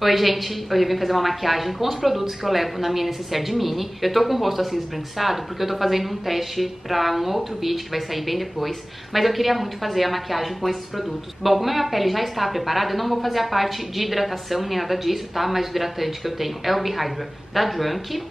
Oi gente, hoje eu vim fazer uma maquiagem com os produtos que eu levo na minha necessaire de mini. Eu tô com o rosto assim esbranquiçado porque eu tô fazendo um teste pra um outro vídeo que vai sair bem depois, mas eu queria muito fazer a maquiagem com esses produtos. Bom, como a minha pele já está preparada, eu não vou fazer a parte de hidratação nem nada disso, tá? Mas o hidratante que eu tenho é o Behydra da Drunk.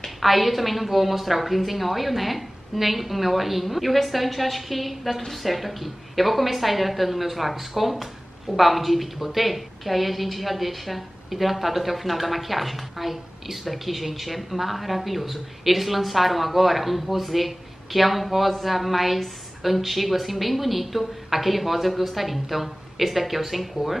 Aí eu também não vou mostrar o cleansing oil, né? nem o meu olhinho. E o restante acho que dá tudo certo aqui. Eu vou começar hidratando meus lábios com o balm de Botê, que aí a gente já deixa hidratado até o final da maquiagem. Ai, isso daqui, gente, é maravilhoso. Eles lançaram agora um rosé, que é um rosa mais antigo, assim, bem bonito. Aquele rosa eu gostaria, então esse daqui é o sem cor.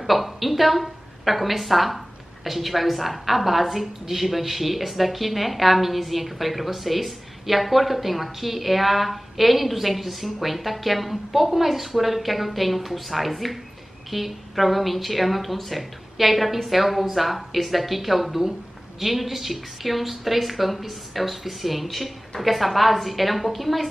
Bom, então, pra começar, a gente vai usar a base de Givenchy. Esse daqui, né, é a minizinha que eu falei pra vocês. E a cor que eu tenho aqui é a N250, que é um pouco mais escura do que a que eu tenho full size que provavelmente é o meu tom certo. E aí pra pincel eu vou usar esse daqui, que é o do Dino de Sticks, que uns três pumps é o suficiente, porque essa base ela é um pouquinho mais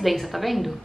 densa, tá vendo?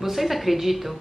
Vocês acreditam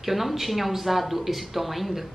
que eu não tinha usado esse tom ainda?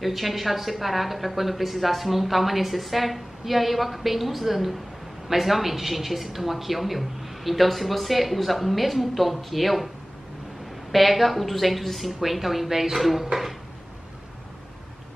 Eu tinha deixado separada para quando eu precisasse montar uma necessaire, e aí eu acabei não usando. Mas realmente, gente, esse tom aqui é o meu. Então se você usa o mesmo tom que eu, pega o 250 ao invés do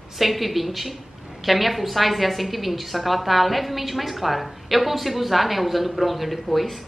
120, que a minha full size é a 120, só que ela tá levemente mais clara. Eu consigo usar, né, usando bronzer depois,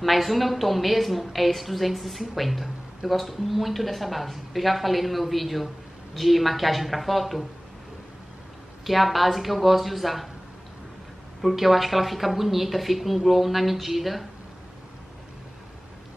mas o meu tom mesmo é esse 250. Eu gosto muito dessa base. Eu já falei no meu vídeo de maquiagem pra foto, que é a base que eu gosto de usar. Porque eu acho que ela fica bonita, fica um glow na medida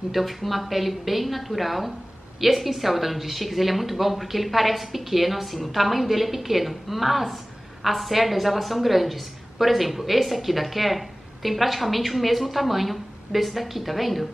então fica uma pele bem natural. E esse pincel da Nude Sticks, ele é muito bom porque ele parece pequeno, assim, o tamanho dele é pequeno, mas as cerdas, elas são grandes. Por exemplo, esse aqui da Care tem praticamente o mesmo tamanho desse daqui, tá vendo?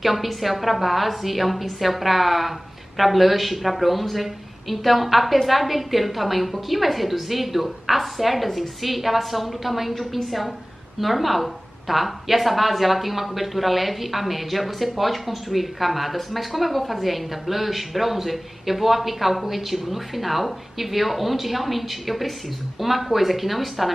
Que é um pincel para base, é um pincel para para blush, para bronzer. Então, apesar dele ter um tamanho um pouquinho mais reduzido, as cerdas em si, elas são do tamanho de um pincel normal tá? E essa base, ela tem uma cobertura leve a média, você pode construir camadas, mas como eu vou fazer ainda blush, bronzer, eu vou aplicar o corretivo no final e ver onde realmente eu preciso. Uma coisa que não está na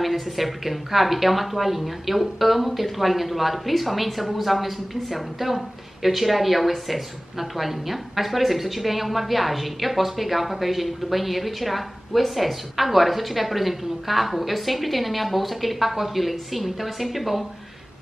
minha necessaire porque não cabe é uma toalhinha. Eu amo ter toalhinha do lado, principalmente se eu vou usar o mesmo pincel. Então, eu tiraria o excesso na toalhinha. Mas, por exemplo, se eu tiver em alguma viagem, eu posso pegar o papel higiênico do banheiro e tirar o excesso. Agora, se eu tiver, por exemplo, no carro, eu sempre tenho na minha bolsa aquele pacote de lencinho, então é sempre bom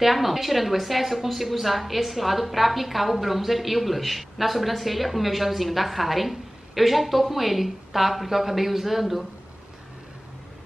ter a mão. Tirando o excesso, eu consigo usar esse lado para aplicar o bronzer e o blush. Na sobrancelha, o meu gelzinho da Karen. Eu já tô com ele, tá? Porque eu acabei usando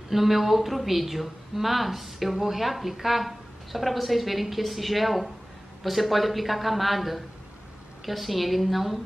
no meu outro vídeo. Mas eu vou reaplicar só pra vocês verem que esse gel você pode aplicar camada. Que assim, ele não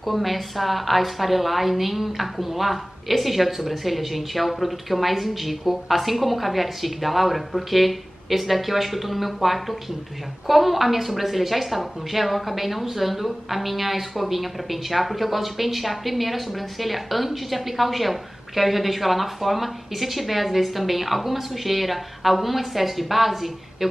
começa a esfarelar e nem acumular. Esse gel de sobrancelha, gente, é o produto que eu mais indico, assim como o Caviar Stick da Laura, porque esse daqui eu acho que eu tô no meu quarto ou quinto já. Como a minha sobrancelha já estava com gel, eu acabei não usando a minha escovinha pra pentear, porque eu gosto de pentear primeiro a sobrancelha antes de aplicar o gel. Porque aí eu já deixo ela na forma e se tiver às vezes também alguma sujeira, algum excesso de base, eu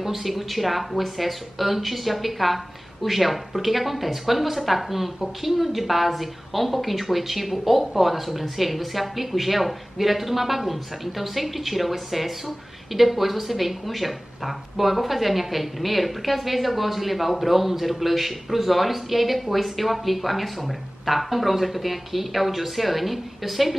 consigo tirar o excesso antes de aplicar o gel. Porque que acontece? Quando você tá com um pouquinho de base ou um pouquinho de corretivo ou pó na sobrancelha e você aplica o gel, vira tudo uma bagunça. Então sempre tira o excesso e depois você vem com o gel, tá? Bom, eu vou fazer a minha pele primeiro, porque às vezes eu gosto de levar o bronzer, o blush pros olhos e aí depois eu aplico a minha sombra, tá? O bronzer que eu tenho aqui é o de Oceane. Eu sempre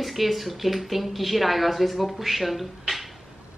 esqueço que ele tem que girar, eu às vezes vou puxando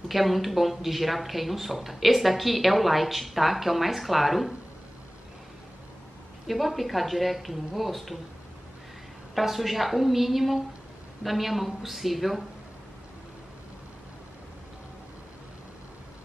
o que é muito bom de girar, porque aí não solta. Esse daqui é o Light, tá? Que é o mais claro. Eu vou aplicar direto no rosto pra sujar o mínimo da minha mão possível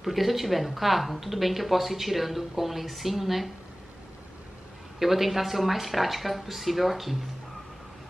Porque se eu estiver no carro, tudo bem que eu posso ir tirando com o lencinho, né? Eu vou tentar ser o mais prática possível aqui.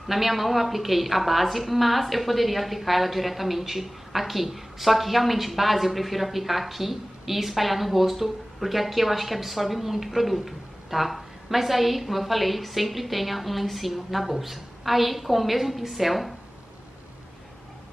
Na minha mão eu apliquei a base, mas eu poderia aplicar ela diretamente aqui. Só que realmente base eu prefiro aplicar aqui e espalhar no rosto, porque aqui eu acho que absorve muito produto, tá? Mas aí, como eu falei, sempre tenha um lencinho na bolsa. Aí, com o mesmo pincel,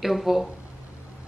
eu vou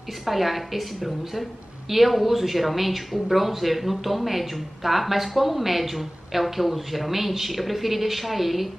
espalhar esse bronzer e eu uso geralmente o bronzer no tom médium, tá? Mas como o médium é o que eu uso geralmente, eu preferi deixar ele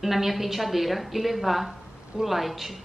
na minha penteadeira e levar o light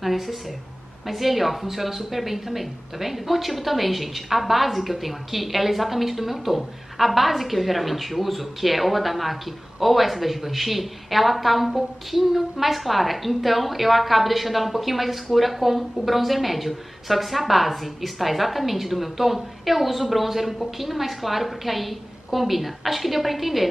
na necessaire. Mas ele, ó, funciona super bem também, tá vendo? Motivo também, gente, a base que eu tenho aqui, ela é exatamente do meu tom. A base que eu geralmente uso, que é ou a da MAC ou essa da Givenchy, ela tá um pouquinho mais clara, então eu acabo deixando ela um pouquinho mais escura com o bronzer médio. Só que se a base está exatamente do meu tom, eu uso o bronzer um pouquinho mais claro, porque aí combina. Acho que deu pra entender,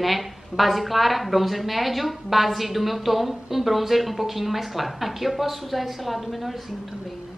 né? Base clara, bronzer médio, base do meu tom, um bronzer um pouquinho mais claro. Aqui eu posso usar esse lado menorzinho também, né?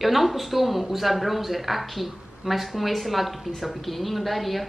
Eu não costumo usar bronzer aqui, mas com esse lado do pincel pequenininho daria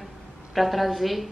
pra trazer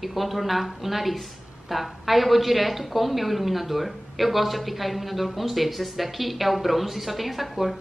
e contornar o nariz, tá? Aí eu vou direto com o meu iluminador. Eu gosto de aplicar iluminador com os dedos. Esse daqui é o bronze e só tem essa cor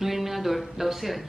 no iluminador da Oceane.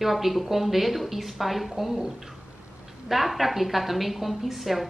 Eu aplico com um dedo e espalho com o outro. Dá pra aplicar também com o pincel,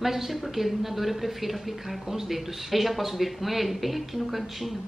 mas não sei porque iluminador eu prefiro aplicar com os dedos. Aí já posso vir com ele bem aqui no cantinho,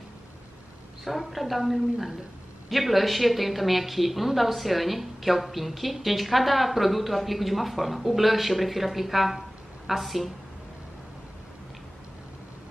só pra dar uma iluminada. De blush eu tenho também aqui um da Oceane, que é o Pink. Gente, cada produto eu aplico de uma forma. O blush eu prefiro aplicar assim,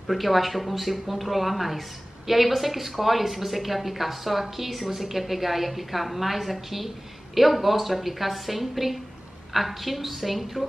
porque eu acho que eu consigo controlar mais. E aí você que escolhe se você quer aplicar só aqui, se você quer pegar e aplicar mais aqui. Eu gosto de aplicar sempre aqui no centro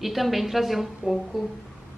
e também trazer um pouco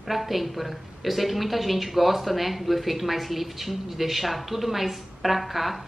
pra têmpora. Eu sei que muita gente gosta, né, do efeito mais lifting, de deixar tudo mais pra cá,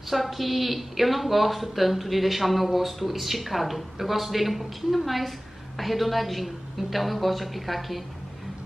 só que eu não gosto tanto de deixar o meu rosto esticado. Eu gosto dele um pouquinho mais arredondadinho, então eu gosto de aplicar aqui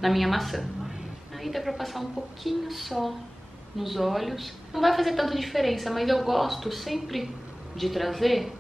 na minha maçã. Aí dá pra passar um pouquinho só nos olhos. Não vai fazer tanta diferença, mas eu gosto sempre de trazer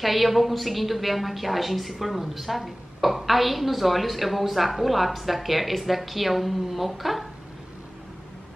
que aí eu vou conseguindo ver a maquiagem se formando, sabe? Bom, aí nos olhos eu vou usar o lápis da Care, esse daqui é o Mocha,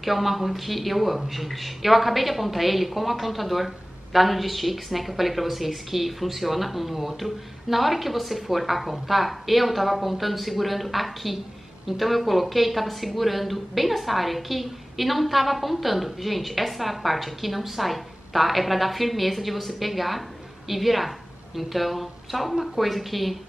que é um marrom que eu amo, gente. Eu acabei de apontar ele com o apontador da Nudistix, né, que eu falei pra vocês que funciona um no outro. Na hora que você for apontar, eu tava apontando segurando aqui. Então eu coloquei e tava segurando bem nessa área aqui e não tava apontando. Gente, essa parte aqui não sai, tá? É pra dar firmeza de você pegar e virar. Então, só uma coisa que...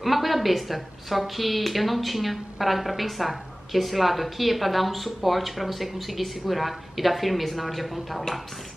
Uma coisa besta, só que eu não tinha parado pra pensar. Que esse lado aqui é pra dar um suporte pra você conseguir segurar e dar firmeza na hora de apontar o lápis.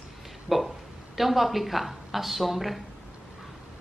Bom, então vou aplicar a sombra.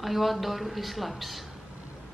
Ai, eu adoro esse lápis.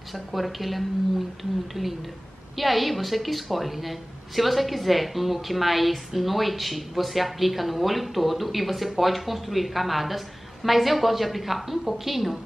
Essa cor aqui, ela é muito, muito linda. E aí, você que escolhe, né? Se você quiser um look mais noite, você aplica no olho todo e você pode construir camadas mas eu gosto de aplicar um pouquinho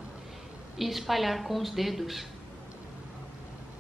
e espalhar com os dedos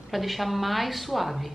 para deixar mais suave.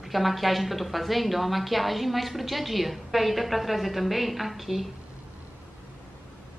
Porque a maquiagem que eu tô fazendo é uma maquiagem mais pro dia a dia. Aí dá pra trazer também aqui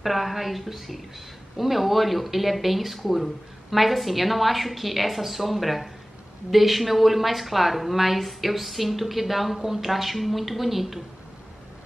pra raiz dos cílios. O meu olho, ele é bem escuro. Mas assim, eu não acho que essa sombra deixe meu olho mais claro. Mas eu sinto que dá um contraste muito bonito.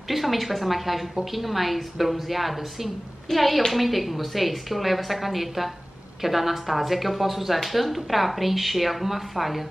Principalmente com essa maquiagem um pouquinho mais bronzeada, assim. E aí eu comentei com vocês que eu levo essa caneta, que é da Anastasia, que eu posso usar tanto pra preencher alguma falha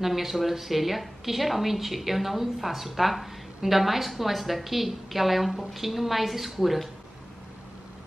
na minha sobrancelha, que geralmente eu não faço, tá? Ainda mais com essa daqui, que ela é um pouquinho mais escura.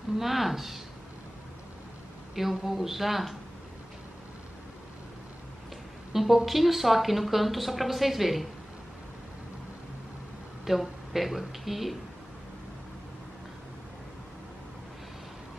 Mas eu vou usar um pouquinho só aqui no canto, só pra vocês verem. Então, pego aqui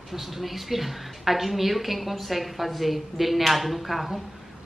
Nossa, não tô nem respirando. Admiro quem consegue fazer delineado no carro,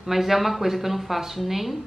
mas é uma coisa que eu não faço nem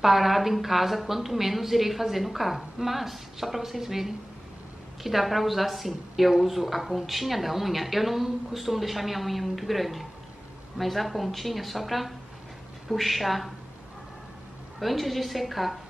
parada em casa, quanto menos irei fazer no carro. Mas, só pra vocês verem que dá pra usar sim. Eu uso a pontinha da unha, eu não costumo deixar minha unha muito grande, mas a pontinha só pra puxar antes de secar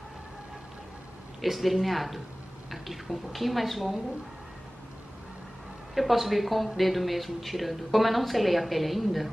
esse delineado. Aqui ficou um pouquinho mais longo. Eu posso vir com o dedo mesmo tirando. Como eu não selei a pele ainda,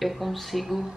eu consigo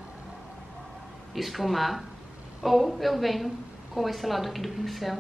esfumar. Ou eu venho com esse lado aqui do pincel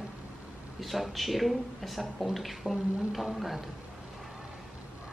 e só tiro essa ponta que ficou muito alongada.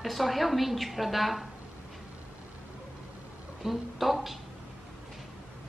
É só realmente pra dar um toque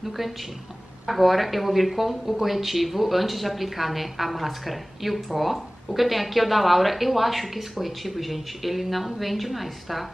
no cantinho. Agora eu vou vir com o corretivo antes de aplicar, né, a máscara e o pó. O que eu tenho aqui é o da Laura. Eu acho que esse corretivo, gente, ele não vende mais, tá?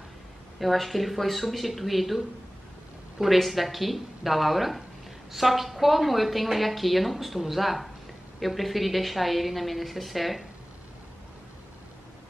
Eu acho que ele foi substituído por esse daqui, da Laura. Só que como eu tenho ele aqui e eu não costumo usar, eu preferi deixar ele na minha necessaire.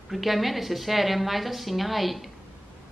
Porque a minha necessaire é mais assim, ai,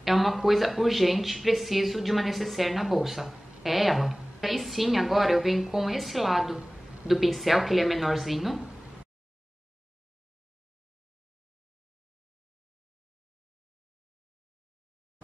é uma coisa urgente, preciso de uma necessaire na bolsa. É ela. Aí sim, agora eu venho com esse lado do pincel, que ele é menorzinho.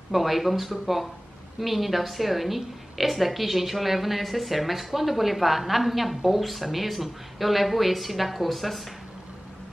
Bom, aí vamos pro pó mini da Oceane. Esse daqui, gente, eu levo na necessaire, mas quando eu vou levar na minha bolsa mesmo, eu levo esse da Cossas,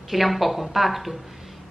que ele é um pó compacto,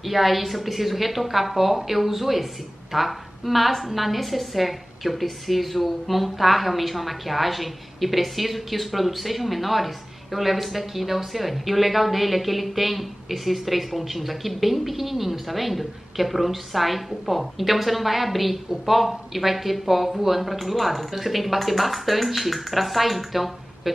e aí se eu preciso retocar pó, eu uso esse, tá? Mas na necessaire, que eu preciso montar realmente uma maquiagem e preciso que os produtos sejam menores, eu levo esse daqui da Oceania. E o legal dele é que ele tem esses três pontinhos aqui bem pequenininhos, tá vendo? Que é por onde sai o pó. Então você não vai abrir o pó e vai ter pó voando pra todo lado. Então você tem que bater bastante pra sair. Então eu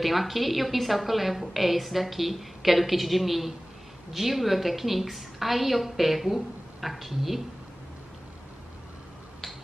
tenho aqui e o pincel que eu levo é esse daqui, que é do kit de mini de Real Techniques. Aí eu pego aqui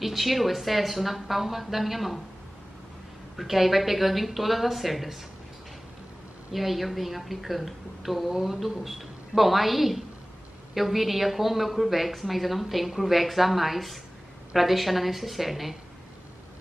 e tiro o excesso na palma da minha mão. Porque aí vai pegando em todas as cerdas. E aí eu venho aplicando por todo o rosto. Bom, aí eu viria com o meu Curvex, mas eu não tenho Curvex a mais pra deixar na necessaire, né?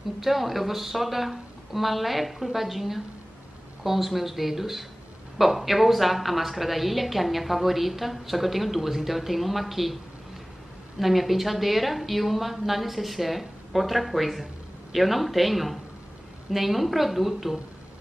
Então eu vou só dar uma leve curvadinha com os meus dedos. Bom, eu vou usar a máscara da ilha, que é a minha favorita, só que eu tenho duas. Então eu tenho uma aqui na minha penteadeira e uma na necessaire. Outra coisa, eu não tenho nenhum produto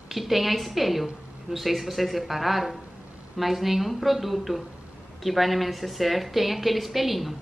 que tenha espelho. Não sei se vocês repararam, mas nenhum produto que vai na minha necessaire tem aquele espelhinho.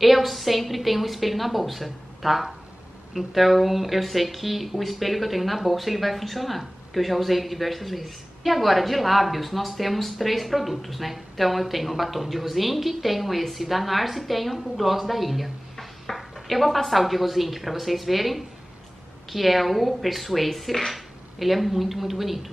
Eu sempre tenho um espelho na bolsa, tá? Então eu sei que o espelho que eu tenho na bolsa ele vai funcionar, porque eu já usei ele diversas vezes. E agora de lábios nós temos três produtos, né? Então eu tenho o batom de Rosink, tenho esse da Nars e tenho o gloss da Ilha. Eu vou passar o de Rosink pra vocês verem, que é o Persuasive. Ele é muito, muito bonito.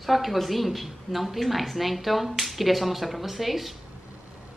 Só que o Zinc não tem mais, né? Então, queria só mostrar pra vocês.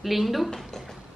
Lindo.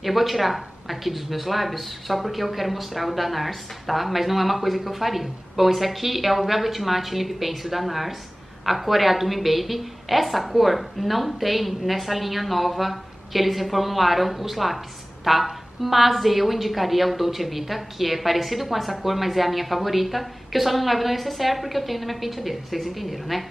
Eu vou tirar aqui dos meus lábios, só porque eu quero mostrar o da NARS, tá? Mas não é uma coisa que eu faria. Bom, esse aqui é o Velvet Matte Lip Pencil da NARS. A cor é a Dumi Baby. Essa cor não tem nessa linha nova que eles reformularam os lápis, tá? Mas eu indicaria o Dolce Vita, que é parecido com essa cor, mas é a minha favorita, que eu só não levo no necessaire porque eu tenho na minha penteadeira, vocês entenderam, né?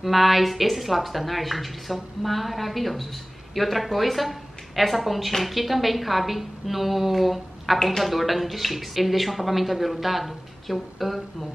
Mas esses lápis da NARS, gente, eles são maravilhosos. E outra coisa, essa pontinha aqui também cabe no apontador da Nude Sticks. Ele deixa um acabamento aveludado que eu amo.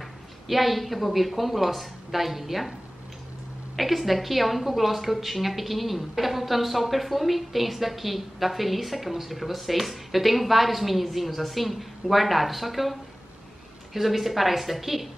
E aí eu vou vir com o gloss da Ilha. É que esse daqui é o único gloss que eu tinha pequenininho. Tá faltando só o perfume, tem esse daqui da Felícia, que eu mostrei pra vocês. Eu tenho vários minizinhos assim, guardados, só que eu resolvi separar esse daqui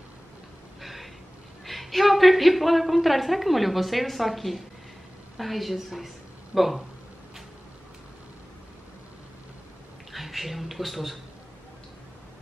eu apertei pro lado contrário. Será que molhou vocês ou só aqui? Ai, Jesus. Bom. Ai, o cheiro é muito gostoso.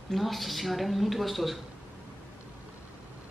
Nossa senhora, é muito gostoso.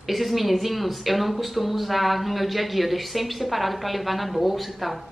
Esses minizinhos eu não costumo usar no meu dia a dia. Eu deixo sempre separado pra levar na bolsa e tal.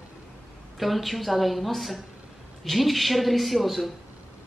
Então eu não tinha usado ainda. Nossa, gente, que cheiro delicioso.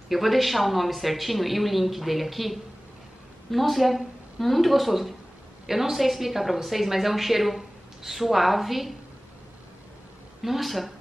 Eu vou deixar o nome certinho e o link dele aqui. Nossa, ele é muito gostoso. Eu não sei explicar pra vocês, mas é um cheiro suave. Nossa,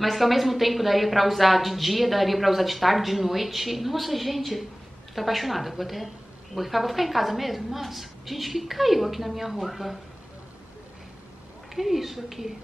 mas que ao mesmo tempo daria pra usar de dia, daria pra usar de tarde, de noite. Nossa, gente, tô apaixonada. Vou até... Vou ficar, vou ficar em casa mesmo? Nossa, gente, que caiu aqui na minha roupa? que é isso aqui?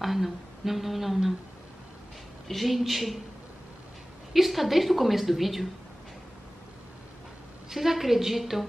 Ah, não. Não, não, não, não. Gente, isso tá desde o começo do vídeo? Vocês acreditam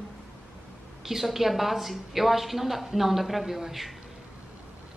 que isso aqui é base. Eu acho que não dá. Não, dá pra ver, eu acho.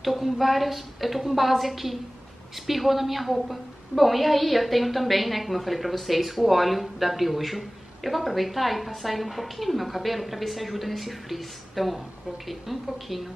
Tô com várias... Eu tô com base aqui. Espirrou na minha roupa. Bom, e aí eu tenho também, né, como eu falei pra vocês, o óleo da Briojo. Eu vou aproveitar e passar ele um pouquinho no meu cabelo pra ver se ajuda nesse frizz. Então, ó, coloquei um pouquinho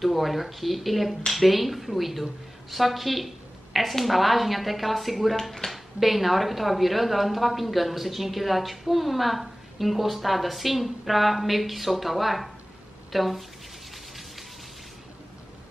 do óleo aqui. Ele é bem fluido. Só que essa embalagem até que ela segura bem. Na hora que eu tava virando, ela não tava pingando. Você tinha que dar tipo uma encostada assim pra meio que soltar o ar. Então,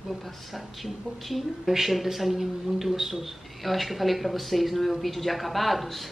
vou passar aqui um pouquinho. O cheiro dessa linha é muito gostoso. Eu acho que eu falei pra vocês no meu vídeo de acabados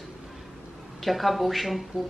que acabou o shampoo.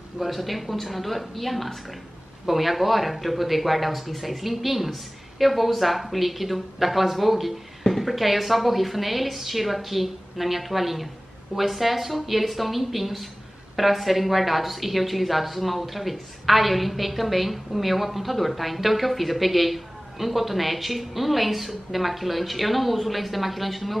Agora só tenho o condicionador e a máscara. Bom, e agora, para eu poder guardar os pincéis limpinhos, eu vou usar o líquido daquelas Vogue, porque aí eu só borrifo neles, tiro aqui na minha toalhinha o excesso e eles estão limpinhos para serem guardados e reutilizados uma outra vez. Aí ah, eu limpei também o meu apontador, tá? Então o que eu fiz? Eu peguei um cotonete, um lenço demaquilante. Eu não uso lenço demaquilante no meu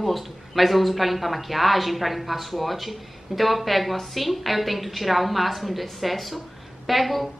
rosto, mas eu uso para limpar maquiagem, para limpar swatch. Então eu pego assim, aí eu tento tirar o máximo do excesso, pego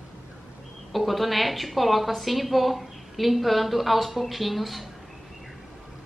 o cotonete, coloco assim e vou limpando aos pouquinhos.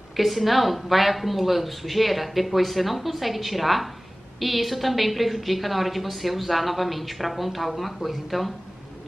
Porque senão vai acumulando sujeira, depois você não consegue tirar e isso também prejudica na hora de você usar novamente para apontar alguma coisa. Então,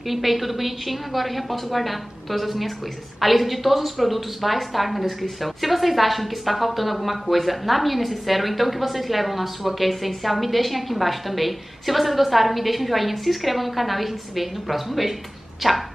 limpei tudo bonitinho, agora já posso guardar todas as minhas coisas. A lista de todos os produtos vai estar na descrição. Se vocês acham que está faltando alguma coisa na minha necessária ou então que vocês levam na sua que é essencial, me deixem aqui embaixo também. Se vocês gostaram, me deixem um joinha, se inscrevam no canal e a gente se vê no próximo beijo. Tchau!